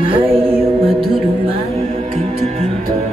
Maio maduro, maio, quem te pintou?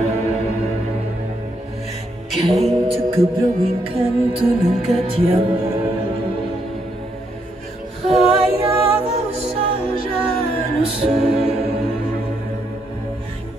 Quem te quebrou o encanto nunca te amou. Raiava o sol já no sul.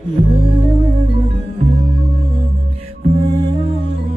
Hum, hum,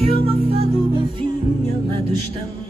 E uma falua vinha lá do Istambul.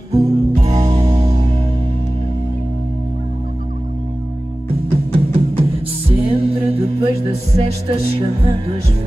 Sempre depois da sexta chamando as flores.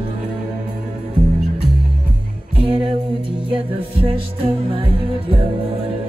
Era o dia da festa, maio de amores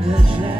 dera já.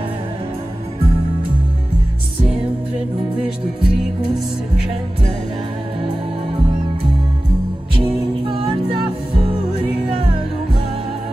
Sempre no mês do trigo se cantará. Que importa a fúria do mar?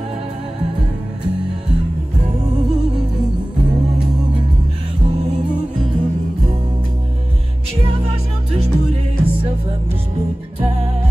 Que a voz não te esmoreça, vamos lutar.